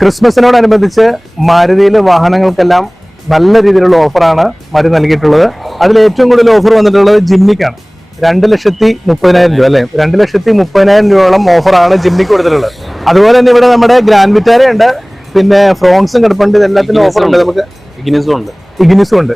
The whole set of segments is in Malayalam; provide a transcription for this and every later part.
ക്രിസ്മസിനോടനുബന്ധിച്ച് മാരുതിയിൽ വാഹനങ്ങൾക്കെല്ലാം നല്ല രീതിയിലുള്ള ഓഫറാണ് മാരുതി നൽകിയിട്ടുള്ളത്. അതിൽ ഏറ്റവും കൂടുതൽ ഓഫർ വന്നിട്ടുള്ളത് ജിമ്മിക്കാണ്. രണ്ട് ലക്ഷത്തി മുപ്പതിനായിരം രൂപ അല്ലേ? രണ്ട് ലക്ഷത്തി മുപ്പതിനായിരം രൂപയോളം ഓഫറാണ് ജിമ്മിക്ക് കൊടുത്തിട്ടുള്ളത്. അതുപോലെ തന്നെ ഇവിടെ നമ്മുടെ ഗ്രാൻഡ് വിറ്റാര ഉണ്ട്. പിന്നെ ഫ്രോൺസും കിടപ്പുണ്ട്. ഇതെല്ലാത്തിനും ഓഫർ ഉണ്ട്. നമുക്ക്. ഇഗ്നിസും ഉണ്ട്. ഇഗ്നിസും ഉണ്ട്.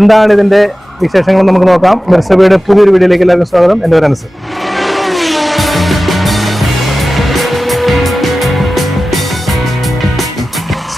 എന്താണ് ഇതിന്റെ വിശേഷങ്ങൾ നമുക്ക് നോക്കാം. മിർസബയുടെ പുതിയൊരു വീഡിയോയിലേക്ക് എല്ലാവർക്കും സ്വാഗതം. എന്റെ പേര് അനസ്.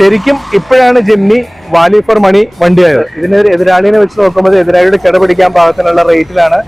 ശരിക്കും ഇപ്പോഴാണ് ജിമ്മി വാലി ഫോർ മണി വണ്ടിയായത്. ഇതിന് എതിരാളിനെ വെച്ച് നോക്കുമ്പോൾ എതിരാളിയുടെ കിടപിടിക്കാൻ പാകത്തിനുള്ള റേറ്റിലാണ്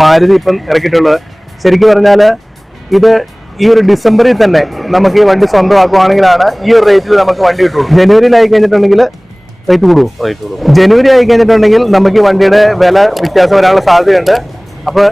മാരുതി ഇപ്പം ഇറക്കിയിട്ടുള്ളത്. ശരിക്കും പറഞ്ഞാൽ ഇത് ഈ ഒരു ഡിസംബറിൽ തന്നെ നമുക്ക് ഈ വണ്ടി സ്വന്തമാക്കുവാണെങ്കിലാണ് ഈ ഒരു റേറ്റിൽ നമുക്ക് വണ്ടി കിട്ടുള്ളൂ. ജനുവരിയിലായി കഴിഞ്ഞിട്ടുണ്ടെങ്കിൽ റേറ്റ് കൂടുവോ റേറ്റ് കൂടും. ജനുവരി ആയി കഴിഞ്ഞിട്ടുണ്ടെങ്കിൽ നമുക്ക് ഈ വണ്ടിയുടെ വില വ്യത്യാസം വരാനുള്ള സാധ്യതയുണ്ട്. അപ്പോൾ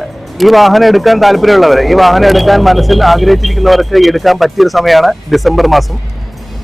ഈ വാഹനം എടുക്കാൻ താല്പര്യമുള്ളവർ ഈ വാഹനം എടുക്കാൻ മനസ്സിൽ ആഗ്രഹിച്ചിരിക്കുന്നവർക്ക് എടുക്കാൻ പറ്റിയൊരു സമയമാണ് ഡിസംബർ മാസം.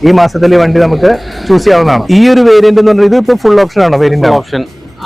ഈ മാസത്തിൽ വണ്ടി നമുക്ക് ചൂസ് ചെയ്യാവുന്നതാണ്. ഈ ഒരു വേരിയന്റ് എന്ന് പറഞ്ഞാൽ ഇത് ഇപ്പൊ ഫുൾ ഓപ്ഷൻ ആണോ വേരിയന്റ് ഓപ്ഷൻ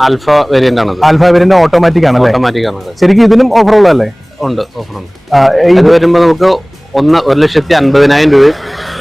ആൽഫ വേരിയന്റ് ആണ് ആൽഫ വേരിയന്റ് ഓട്ടോമാറ്റിക് ആണ് ഓട്ടോമാറ്റിക് ആണ് ശരിക്കും ഇതിനും ഓഫർ ഉള്ളതല്ലേ? ഉണ്ട് ഓഫർ ഉണ്ട്. ഇത് വരുമ്പോ നമുക്ക് ഒന്ന് ഒരു ലക്ഷത്തി അൻപതിനായിരം രൂപയും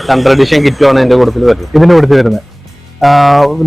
തണ്ടർ എഡിഷൻ കിറ്റും ആണ് ഇതിന്റെ കൂട്ടത്തിൽ വരുന്നത്. ഇതിന്റെ കൂടുതൽ വരുന്നത്.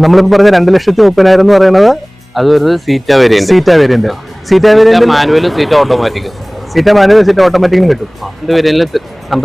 നമ്മളിപ്പോ പറഞ്ഞ രണ്ട് ലക്ഷത്തി മുപ്പതിനായിരം എന്ന് പറയുന്നത് അത് വരുന്നത് Zeta variant Zeta variant Zeta variant manual Zeta automatic Zeta manual Zeta ഓട്ടോമാറ്റിക്കും കിട്ടും. രണ്ട് വേരിയന്റിൽ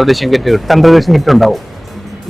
എഡിഷൻ കിറ്റ് കിട്ടും. എഡിഷൻ കിറ്റ് ഉണ്ടാവും.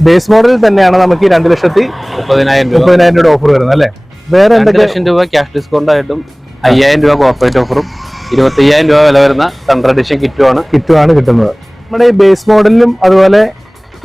ബേസ് മോഡലിൽ തന്നെയാണ് നമുക്ക് ഈ രണ്ട് ലക്ഷത്തി മുപ്പതിനായിരം രൂപ. മുപ്പതിനായിരം രൂപ ഓഫർ വരുന്നത് അല്ലേ? വേറെ എന്തൊക്കെ? ലക്ഷം രൂപ ക്യാഷ് ഡിസ്കൗണ്ട് ആയിട്ടും അയ്യായിരം രൂപ കോർപ്പറേറ്റ് ഓഫറും ഇരുപത്തി അയ്യായിരം രൂപ വില വരുന്ന തണ്ടർ എഡിഷൻ കിറ്റുമാണ് കിറ്റുമാണ് കിട്ടുന്നത്. നമ്മുടെ ഈ ബേസ് മോഡലിലും അതുപോലെ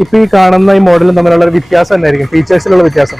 ഇപ്പൊ ഈ കാണുന്ന ഈ മോഡലും തമ്മിലുള്ള ഒരു വ്യത്യാസം എന്തായിരിക്കും? ഫീച്ചേഴ്സിലുള്ള വ്യത്യാസം?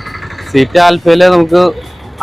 സീറ്റ് ആൽഫയിൽ നമുക്ക്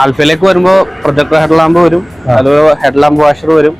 ആൽഫയിലേക്ക് വരുമ്പോ പ്രൊജക്ടർ ഹെഡ് ലാമ്പ് വരും അതുപോലെ ഹെഡ് ലാമ്പ് വാഷർ വരും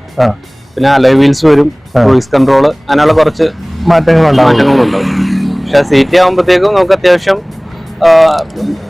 പിന്നെ അലോയ് വീൽസ് വരും ക്രൂയിസ് കൺട്രോൾ അങ്ങനെയുള്ള കുറച്ച് മാറ്റങ്ങളുണ്ടാവും. മാറ്റങ്ങളുണ്ടാവും. പക്ഷെ സീറ്റ് ആകുമ്പോഴത്തേക്കും നമുക്ക് അത്യാവശ്യം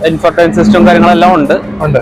ഇൻഫർട്ടൈൻ സിസ്റ്റം കാര്യങ്ങളെല്ലാം ഉണ്ട്.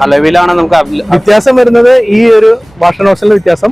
അലവിലാണ് നമുക്ക് വ്യത്യാസം വരുന്നത് ഈ ഒരു വാഷർ ഹൗസിലെ വ്യത്യാസം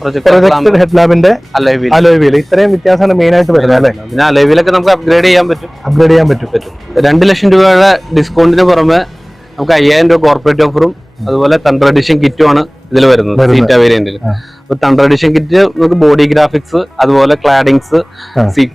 പ്രൊജക്ടഡ് ഹെഡ് ലാബിന്റെ അലോയ് വീൽ ഇത്രയും വ്യത്യാസമാണ് മെയിൻ ആയിട്ട് വരുന്നത് അല്ലേ? പിന്നെ അലോയ് നമുക്ക് അപ്ഗ്രേഡ് ചെയ്യാൻ പറ്റും. അപ്ഗ്രേഡ് ചെയ്യാൻ പറ്റും. പറ്റും. രണ്ട് ലക്ഷം രൂപയുടെ ഡിസ്കൗണ്ടിന് പുറമെ നമുക്ക് അയ്യായിരം രൂപ കോർപ്പറേറ്റ് ഓഫറും അതുപോലെ തണ്ടർ എഡിഷൻ കിറ്റും ആണ് ഇതിൽ വരുന്നത് സീറ്റ വേരിയന്റിൽ തണ്ടർ എഡിഷൻ കിറ്റ് നമുക്ക് ബോഡി ഗ്രാഫിക്സ് അതുപോലെ claddings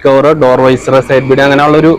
cover door visor side bead അങ്ങനെയുള്ള ഒരു.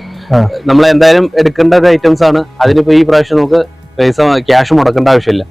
നമ്മൾ എന്തായാലും എടുക്കേണ്ട ഒരു ഐറ്റംസ് ആണ്. അതിനിപ്പോ ഈ പ്രാവശ്യം നമുക്ക് പൈസ ക്യാഷ് മുടക്കേണ്ട ആവശ്യമില്ല.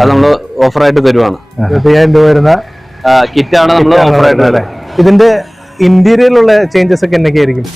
അത് നമ്മൾ ഓഫറായിട്ട് തരുവാണ്. ഇരുപത്തയ്യായിരം രൂപ വരുന്ന കിറ്റാണ് നമ്മൾ ഓഫറായിട്ട് ഇതിന്റെ ഇന്റീരിയറിലുള്ള ചേഞ്ചസ് ഒക്കെ എന്തൊക്കെയായിരിക്കും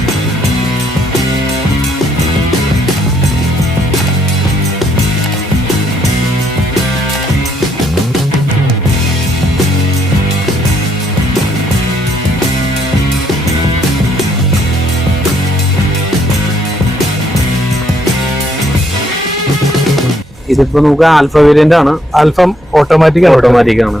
ഇതിപ്പോ നമുക്ക് ആൽഫ വേരിയന്റ് ആണ്. ആൽഫ ഓട്ടോമാറ്റിക് ആണ്. ഓട്ടോമാറ്റിക് ആണ്.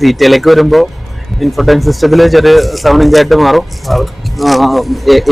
സീറ്റിലേക്ക് വരുമ്പോ ഇൻഫർടൈൻ സിസ്റ്റത്തിൽ ചെറിയ സെവൻ ഇഞ്ചായിട്ട് മാറും.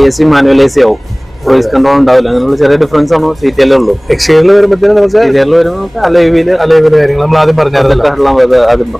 A C manual A C ആവും. വോയിസ് കൺട്രോൾ ഉണ്ടാവില്ല. അങ്ങനെയുള്ള ചെറിയ ഡിഫറൻസ് ആണ് സീറ്റിലേ ഉള്ളൂ. എക്സ്ചേഞ്ചിൽ വരുമ്പോഴത്തേനും നമുക്ക് വരുമ്പോൾ നമുക്ക് അലൈവൽ കാര്യങ്ങൾ നമ്മൾ ആദ്യം പറഞ്ഞായിരുന്നല്ലോ. ആദ്യം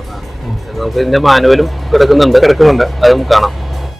നമുക്ക് ഇതിന്റെ മാനുവലും കിടക്കുന്നുണ്ട്. കിടക്കുന്നുണ്ട്. അതും കാണാം.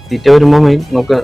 സീറ്റ് വരുമ്പോൾ മെയിൻ നമുക്ക്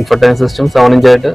ഇൻഫർടൈൻ സിസ്റ്റം സെവൻ ഇഞ്ചായിട്ട്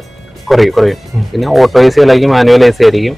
കുറയും കുറയും. പിന്നെ ഓട്ടോ എ സി അല്ലെങ്കിൽ മാനുവൽ എ സി ആയിരിക്കും.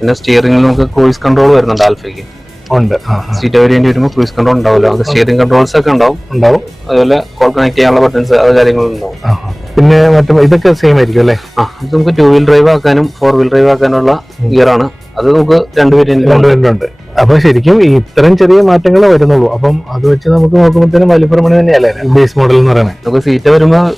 പിന്നെ സ്റ്റിയറിംഗിൽ നമുക്ക് ക്രൂയിസ് കൺട്രോൾ വരുന്നുണ്ട് ആൽഫയ്ക്ക്. ഉണ്ട്. സീറ്റ് വേരിയന്റ് വരുമ്പോൾ ക്രൂയിസ് കൺട്രോൾ ഉണ്ടാവില്ല നമുക്ക് സ്റ്റിയറിംഗ് കൺട്രോൾസ് ഒക്കെ ഉണ്ടാവും. ഉണ്ടാവും. അതുപോലെ കോൾ കണക്ട് ചെയ്യാനുള്ള ബട്ടൺസ് അത് കാര്യങ്ങളും ഉണ്ടാവും. ആ, ആ. പിന്നെ മറ്റേ ഇതൊക്കെ സെയിം ആയിരിക്കും അല്ലേ? ആ ഇത് നമുക്ക് ടൂ വീൽ ഡ്രൈവ് ആക്കാനും ഫോർ വീൽ ഡ്രൈവ് ആക്കാനുള്ള ഗിയർ ആണ്. അത് നമുക്ക് രണ്ട് വേരിയന്റ് രണ്ടുപേരുണ്ട് അപ്പൊ ശരിക്കും ഇത്രയും ചെറിയ മാറ്റങ്ങൾ വരുന്നുള്ളൂ. അപ്പം അത് വെച്ച് നമുക്ക് നോക്കുമ്പോഴത്തേനും തന്നെയല്ലേ? ബേസ് മോഡൽ എന്ന് പറയുന്നത്. നമുക്ക് സീറ്റ് വരുമ്പോൾ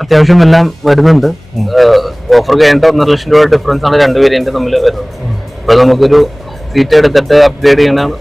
അത്യാവശ്യം എല്ലാം വരുന്നുണ്ട്. ഓഫർ കഴിഞ്ഞിട്ട് ഒന്നര ലക്ഷം രൂപ ഡിഫറൻസ് ആണ് രണ്ട് വേരിയന്റ് തമ്മിൽ വരുന്നത്. അപ്പൊ നമുക്കൊരു സീറ്റ് എടുത്തിട്ട് അപ്ഗ്രേഡ് ചെയ്യണതാണ്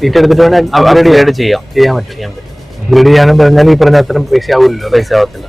സീറ്റ് എടുത്തിട്ട് വേണേൽ അപ്ഗ്രേഡ് ചെയ്യാം. ചെയ്യാൻ പറ്റും. ചെയ്യാൻ പറ്റും. അപ്ഗ്രേഡ് ചെയ്യാനും പറഞ്ഞാൽ ഈ പറഞ്ഞ അത്രയും പൈസ ആവില്ലല്ലോ പൈസ ആവത്തില്ല.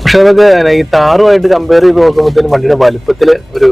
പക്ഷെ നമുക്ക് ഈ താറുമായിട്ട് കമ്പയർ ചെയ്ത് നോക്കുമ്പോഴത്തേനും വണ്ടിയുടെ വലുപ്പത്തിൽ ഒരു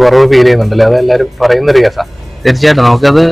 കുറവ് ഫീൽ ചെയ്യുന്നുണ്ടല്ലേ? അതെല്ലാരും പറയുന്ന ഒരു കേസാ തീർച്ചയായിട്ടും. നമുക്കത്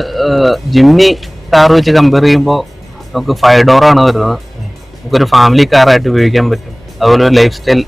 ജിമ്മി കാർ വെച്ച് കമ്പയർ ചെയ്യുമ്പോൾ നമുക്ക് ഫൈവ് ഡോർ ആണ് വരുന്നത്. നമുക്കൊരു ഫാമിലി കാറായിട്ട് ഉപയോഗിക്കാൻ പറ്റും. അതുപോലെ ലൈഫ് സ്റ്റൈൽ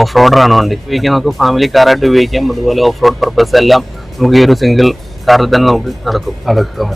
ഓഫ് റോഡർ ആണ് വണ്ടി. ഉപയോഗിക്കാൻ നമുക്ക് ഫാമിലി കാറായിട്ട് ഉപയോഗിക്കാം. അതുപോലെ ഓഫ് റോഡ് പർപ്പസ് എല്ലാം നമുക്ക് ഈ ഒരു സിംഗിൾ കാറിൽ തന്നെ നമുക്ക് നടക്കും. നടക്കും.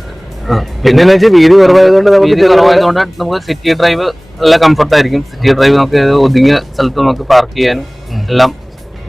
പിന്നെ വീതി കുറവായതുകൊണ്ട് നമുക്ക് വീതി കുറവായതുകൊണ്ട് നമുക്ക് സിറ്റി ഡ്രൈവ് നല്ല കംഫർട്ട് ആയിരിക്കും. സിറ്റി ഡ്രൈവ് നമുക്ക് ഒതുങ്ങിയ സ്ഥലത്ത് നമുക്ക് പാർക്ക് ചെയ്യാനും എല്ലാം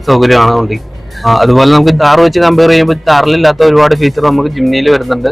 സൗകര്യമാണ് വണ്ടി. അതുപോലെ നമുക്ക് താർ വെച്ച് കമ്പയർ ചെയ്യുമ്പോൾ താറിലില്ലാത്ത ഒരുപാട് ഫീച്ചർ നമുക്ക് ജിംനിയിൽ വരുന്നുണ്ട്.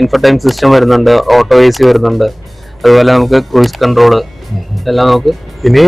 ഇൻഫർടൈം സിസ്റ്റം വരുന്നുണ്ട് ഓട്ടോ എ സി വരുന്നുണ്ട്. അതുപോലെ നമുക്ക് ക്രൂസ് കൺട്രോൾ എല്ലാം നമുക്ക് ഇനി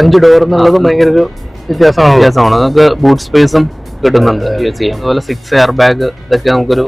അഞ്ച് ഡോർ എന്നുള്ളത് ഭയങ്കര ഒരു വ്യത്യാസമാണ് വ്യത്യാസമാണ്. നമുക്ക് ബൂട്ട് സ്പേസും കിട്ടുന്നുണ്ട് യൂസ് ചെയ്യാം അതുപോലെ സിക്സ് എയർ ബാഗ് ഇതൊക്കെ നമുക്കൊരു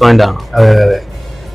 പോയിന്റ് ആണ്. അതെ അതെ.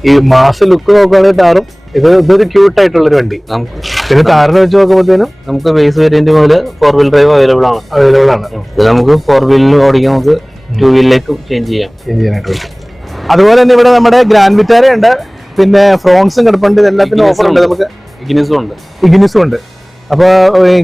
ഈ മാസ് ലുക്ക് നോക്കുകയാണെങ്കിൽ താറും ഇത് ഇതൊരു ക്യൂട്ട് ആയിട്ടുള്ള ഒരു വണ്ടി. നമുക്ക് പിന്നെ താറിനെ വെച്ച് നോക്കുമ്പോഴത്തേനും നമുക്ക് ബേസ് വേരിയന്റ് മുതൽ ഫോർ വീൽ ഡ്രൈവ് അവൈലബിൾ ആണ്. അവൈലബിൾ ആണ്. ഇത് നമുക്ക് ഫോർ വീലിൽ ഓടിക്കാൻ നമുക്ക് ടു വീലിലേക്ക് ചേഞ്ച് ചെയ്യാം. ചേഞ്ച് ചെയ്യാനായിട്ട് പറ്റും. അതുപോലെ തന്നെ ഇവിടെ നമ്മുടെ ഗ്രാൻഡ് വിറ്റാര ഉണ്ട്. പിന്നെ ഫ്രോൺസും കിടപ്പുണ്ട്. ഇതെല്ലാത്തിനും ഓഫർ ഉണ്ട് നമുക്ക്. ഇഗ്നിസും ഉണ്ട്. ഇഗ്നിസും ഉണ്ട്. അപ്പൊ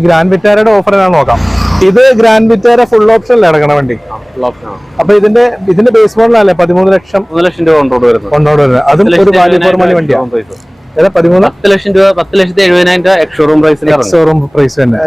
ഗ്രാൻഡ് വിറ്റാരയുടെ ഓഫർ ഞാൻ നോക്കാം. ഇത് ഗ്രാൻഡ് വിറ്റാര ഫുൾ ഓപ്ഷനിൽ ഇറങ്ങണ വണ്ടി. അപ്പൊ ഇതിന്റെ ഇതിന്റെ ബേസ് മോഡലല്ലേ പതിമൂന്ന് ലക്ഷം മൂന്ന് ലക്ഷം രൂപ കൊണ്ടോട് വരുന്നത്. കൊണ്ടോട് വരുന്നത്. അതും ഒരു വാല്യൂ ഫോർ മണി വണ്ടിയാണ് പത്ത് ലക്ഷം രൂപ പത്ത് ലക്ഷത്തി എഴുപതിനായിരം രൂപ എക്സ് ഷോറൂം പ്രൈസിൽ ഇറങ്ങും ഷോറൂം പ്രൈസ് തന്നെ.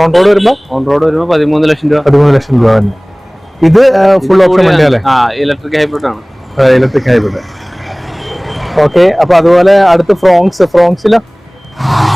ഓൺ റോഡ് വരുമ്പോ? ഓൺ റോഡ് വരുമ്പോൾ പതിമൂന്ന് ലക്ഷം രൂപ. പതിമൂന്ന് ലക്ഷം രൂപ തന്നെ. ഇത് ഫുൾ ഓപ്ഷൻ വണ്ടിയല്ലേ ഇലക്ട്രിക് ഹൈബ്രിഡ് ആണ്. ഇലക്ട്രിക് ഹൈബ്രിഡ് ഓക്കെ അപ്പൊ അതുപോലെ അടുത്ത് ഫ്രോങ്സ് ഫ്രോങ്സിലോ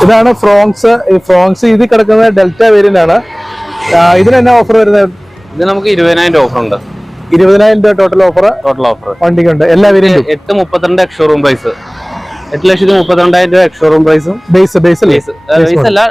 ഇതാണ് ഫ്രോങ്സ് ഫ്രോങ്സ് ഇത് കിടക്കുന്നത് ഡെൽറ്റ വേരിയന്റ് ആണ്. ഇതിനെന്നാ ഇതിന് എന്നാ ഓഫർ വരുന്നത്? ഇത് നമുക്ക് ഇരുപതിനായിരം രൂപ ഓഫർ ഉണ്ട്. ഇരുപതിനായിരം രൂപ ടോട്ടൽ ഓഫർ ടോട്ടൽ ഓഫർ വണ്ടിക്കുണ്ട് എല്ലാ വേരിയന്റും എട്ട് മുപ്പത്തിരണ്ട് എക്സ് ഷോറൂം പ്രൈസ് എട്ട് ലക്ഷത്തി മുപ്പത്തിരണ്ടായിരം രൂപ എക്സ്ഷോറൂം പ്രൈസും ബേസ് ബേസ് അല്ലേ? ബേസ് അല്ല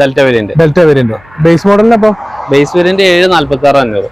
Delta variant Delta variant base മോഡലിന് അപ്പൊ? ബേസ് വേരിയന്റ് ഏഴ് നാല്പത്തി ആറ് അഞ്ഞൂറ്.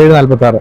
ഏഴ് നാല്പത്തി ആറ്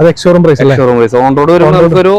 അത് എക്സ്ഷോറൂം പ്രൈസ് അല്ലേ? ഷോറൂം പ്രൈസ് ഓൺ റോഡ് വരുമ്പോൾ നമുക്കൊരു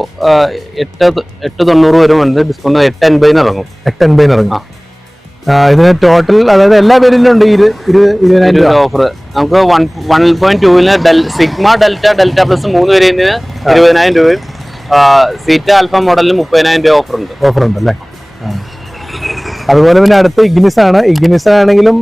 എട്ട് എട്ട് തൊണ്ണൂറ് വരുമ്പോൾ ഡിസ്കൗണ്ട് എട്ട് എൺപതിന് ഇറങ്ങും. എട്ട് എൺപതിന് ഇറങ്ങും. ഇതിന് ടോട്ടൽ അതായത് എല്ലാ പേരിലും ഉണ്ട് ഇരുപതിനായിരം ഓഫർ നമുക്ക് വൺ വൺ പോയിന്റ് ടൂവിന് സിഗ്മ ഡെൽറ്റ ഡെൽറ്റ പ്ലസ് മൂന്ന് വേരിയന്റിന് ഇരുപതിനായിരം രൂപയും സീറ്റ ആൽഫ മോഡലിന് മുപ്പതിനായിരം രൂപ ഓഫർ ഉണ്ട്. ഓഫർ ഉണ്ട് അല്ലേ അതുപോലെ പിന്നെ അടുത്ത് ഇഗ്നിസ് ആണ്. ഇഗ്നിസ് ആണെങ്കിലും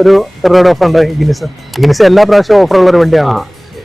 ഒരു റോഡ് ഓഫർ ഉണ്ട് ഇഗ്നിസ്? ഇഗ്നിസ് എല്ലാ പ്രാവശ്യവും ഓഫർ ഉള്ള ഒരു വണ്ടിയാണ്.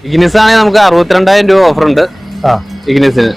ഇഗ്നിസ് ആണെങ്കിൽ നമുക്ക് അറുപത്തിരണ്ടായിരം രൂപ ഓഫർ ഉണ്ട്. ആ. ഇഗ്നിസിന്.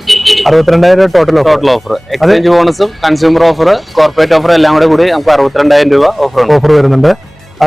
അറുപത്തിരണ്ടായിരം ടോട്ടൽ ടോട്ടൽ ഓഫർ എക്സ്ചേഞ്ച് ബോണസും കൺസ്യൂമർ ഓഫർ കോർപ്പറേറ്റ് ഓഫർ എല്ലാം കൂടെ കൂടി നമുക്ക് അറുപത്തിരണ്ടായിരം രൂപ ഓഫർ ഓഫർ വരുന്നുണ്ട്.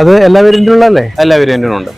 അത് എല്ലാ വേരിയന്റിലുള്ളല്ലേ എല്ലാ വേരിയന്റിലും ഉണ്ട്.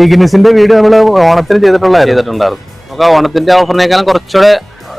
ഈ ഗിനിസിന്റെ വീഡിയോ നമ്മൾ ഓണത്തിന് ചെയ്തിട്ടുള്ള ചെയ്തിട്ടുണ്ടായിരുന്നു. നമുക്ക് ഓണത്തിന്റെ ഓഫറിനേക്കാളും കുറച്ചുകൂടെ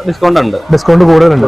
ഡിസ്കൗണ്ട് ഉണ്ട്. ഡിസ്കൗണ്ട് കൂടുതലുണ്ട്.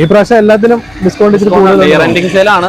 ഈ പ്രാവശ്യം എല്ലാത്തിനും ഡിസ്കൗണ്ട് ഇയർ എൻഡിങ് സെയിലാണ്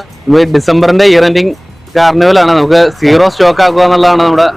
ഡിസംബറിന്റെ ഇയർ എൻഡിങ് കാർണിവൽ ആണ് നമുക്ക് സീറോ സ്റ്റോക്ക് ആക്കുക എന്നുള്ളതാണ് നമ്മുടെ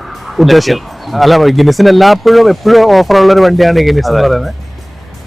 ഉദ്ദേശം. അല്ല ഗിനിസിന് എല്ലാപ്പോഴും എപ്പോഴും ഓഫർ ഉള്ള ഒരു വണ്ടിയാണ് ഗിനിസ് എന്ന് പറയുന്നത്.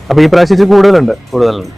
അപ്പൊ ഈ പ്രാവശ്യം കൂടുതലുണ്ട്. കൂടുതലുണ്ട്.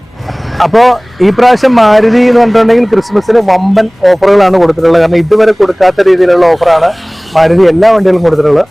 അപ്പോ ഈ പ്രാവശ്യം മാരുതി എന്ന് പറഞ്ഞിട്ടുണ്ടെങ്കിൽ ക്രിസ്മസിന് വമ്പൻ ഓഫറുകളാണ് കൊടുത്തിട്ടുള്ളത്. കാരണം ഇതുവരെ കൊടുക്കാത്ത രീതിയിലുള്ള ഓഫറാണ് മാരുതി എല്ലാ വണ്ടികളും കൊടുത്തിട്ടുള്ളത്.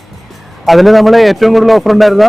അതിൽ നമ്മൾ ഏറ്റവും കൂടുതൽ ഓഫർ ഉണ്ടായിരുന്ന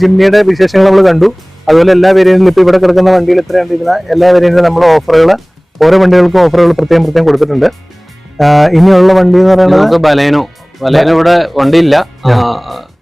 ജിമ്മിയുടെ വിശേഷങ്ങൾ നമ്മൾ കണ്ടു. അതുപോലെ എല്ലാ വേരിയന്റിലും ഇപ്പൊ ഇവിടെ കിടക്കുന്ന വണ്ടിയിൽ ഇത്രയുണ്ട് ഇതിന് എല്ലാ വേരിയന്റിലും നമ്മൾ ഓഫറുകൾ ഓരോ വണ്ടികൾക്കും ഓഫറുകൾ പ്രത്യേകം പ്രത്യേകം കൊടുത്തിട്ടുണ്ട്. ഇനിയുള്ള വണ്ടി എന്ന് പറയുന്നത്? ബലേനോ. ബലേനോ ഇവിടെ വണ്ടിയില്ല.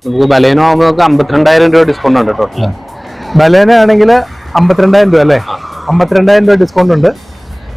നമുക്ക് ബലേനോ ആകുമ്പോൾ നമുക്ക് അമ്പത്തിരണ്ടായിരം രൂപ ഡിസ്കൗണ്ട് ഉണ്ട് ടോട്ടൽ ബലേന ആണെങ്കിൽ അമ്പത്തിരണ്ടായിരം രൂപ അല്ലേ? അമ്പത്തിരണ്ടായിരം രൂപ ഡിസ്കൗണ്ട് ഉണ്ട്.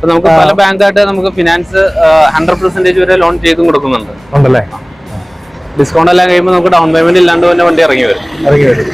നമുക്ക് പല ബാങ്കായിട്ട് നമുക്ക് ഫിനാൻസ് ഹൺഡ്രഡ് പെർസെന്റേജ് വരെ ലോൺ ചെയ്തും കൊടുക്കുന്നുണ്ട്. ഉണ്ടല്ലേ? ഡിസ്കൗണ്ട് എല്ലാം കഴിയുമ്പോൾ നമുക്ക് ഡൗൺ പേയ്മെന്റ് ഇല്ലാണ്ട് തന്നെ വണ്ടി ഇറങ്ങി വരും. ഇറങ്ങി വരും.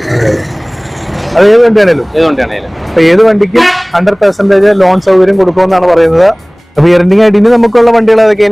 അത് ഏത് വണ്ടിയാണേലും? ഏത് വണ്ടിയാണേലും. അപ്പൊ ഏത് വണ്ടിക്കും ഹൺഡ്രഡ് പെർസെന്റേജ് ലോൺ സൗകര്യം കൊടുക്കുമെന്നാണ് പറയുന്നത്. അപ്പൊ ഇയറിംഗ് ഇനി നമുക്കുള്ള വണ്ടികൾ അതൊക്കെ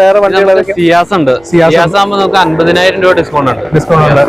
വേറെ വണ്ടികൾ സിയാസ് ഉണ്ട്. സിയാസ് ആകുമ്പോൾ നമുക്ക് അൻപതിനായിരം രൂപ ഡിസ്കൗണ്ട് ഉണ്ട്. ഡിസ്കൗണ്ട് ഉണ്ട്.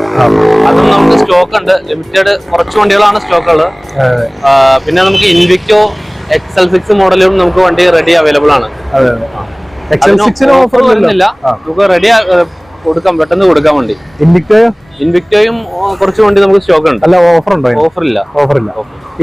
അതും നമുക്ക് സ്റ്റോക്ക് ഉണ്ട്. ലിമിറ്റഡ് കുറച്ച് വണ്ടികളാണ് സ്റ്റോക്ക് ഉള്ളത്. പിന്നെ നമുക്ക് ഇൻവിക്റ്റോ എക്സൽ സിക്സ് മോഡലും നമുക്ക് വണ്ടി റെഡി അവൈലബിൾ ആണ്. എക്സ് എക്സൽ സിക്സിന് ഓഫർ വരുന്നില്ല. നമുക്ക് റെഡി കൊടുക്കാം. പെട്ടെന്ന് കൊടുക്കാൻ വണ്ടി. ഇൻവിക്റ്റോയും ആ, കുറച്ച് വണ്ടി നമുക്ക് സ്റ്റോക്ക് ഉണ്ട് അല്ല ഓഫർ ഉണ്ടോ ഓഫർ ഇല്ല ഓഫർ. ഇല്ല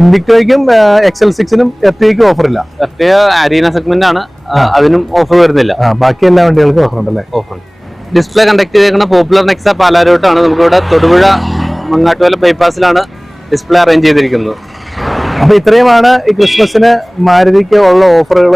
ഇൻവിക്ടോയ്ക്കും എക്സൽ സിക്സിനും എത്തിക്കും ഓഫർ ഇല്ല എർട്ടിയ അരീന സെഗ്മെന്റ് ആണ് അതിനും ഓഫർ വരുന്നില്ല. ബാക്കി എല്ലാ വണ്ടികൾക്കും ഓഫർ ഉണ്ടല്ലേ ഓഫർ ഡിസ്പ്ലേ കണ്ടക്ട് ചെയ്തേക്കുന്ന പോപ്പുലർ നെക്സ പാലാരോട്ടാണ്. നമുക്ക് ഇവിടെ തൊടുപുഴ മങ്ങാട്ടുവല ബൈപ്പാസിലാണ് ഡിസ്പ്ലേ അറേഞ്ച് ചെയ്തിരിക്കുന്നത്. അപ്പൊ ഇത്രയുമാണ് ഈ ക്രിസ്മസിന് മാരുതിക്ക് ഉള്ള ഓഫറുകൾ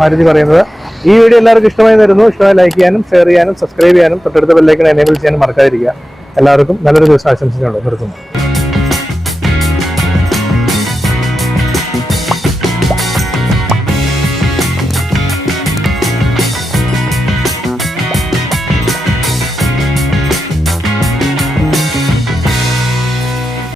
മാരുതി പറയുന്നത്. ഈ വീഡിയോ എല്ലാവർക്കും ഇഷ്ടമായി തരുന്നു ഇഷ്ടമായി ലൈക്ക് ചെയ്യാനും ഷെയർ ചെയ്യാനും സബ്സ്ക്രൈബ് ചെയ്യാനും തൊട്ടടുത്ത ബെല്ലൈക്കൺ എനേബിൾ ചെയ്യാനും മറക്കാതിരിക്കുക. എല്ലാവർക്കും നല്ലൊരു ദിവസം ആശംസിച്ചുകൊണ്ട് നിർത്തുന്നു.